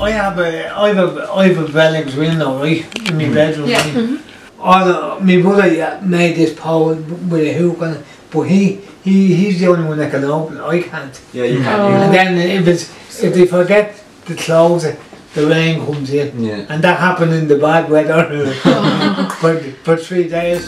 I have a, I have a, I have a Velux window, right, in my mm. bedroom. Yeah. right? All, my brother made this pole with a hook on it, but he, he, he's the only one that can open it. I can't. Yeah, you can't. Oh. And then if it's, if they forget to close it, the rain comes in. Yeah. And that happened in the bad weather for, for three days.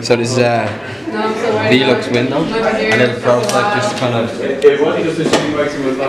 So this is uh, a Velux window, and it feels like just kind of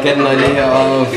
get an idea of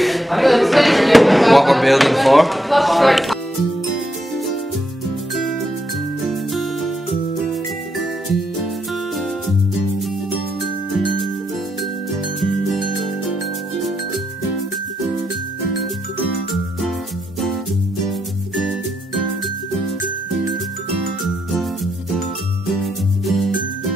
what we're building for.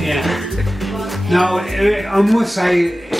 Yeah. No, eh, I must say,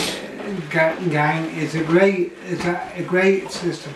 gang, it's a great, it's a, a great system,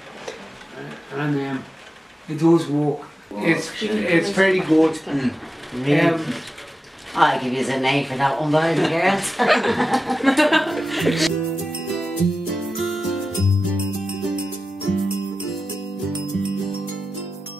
Uh, and um, it does work. It's it's very good. Um, I give you a name for that one, and girls.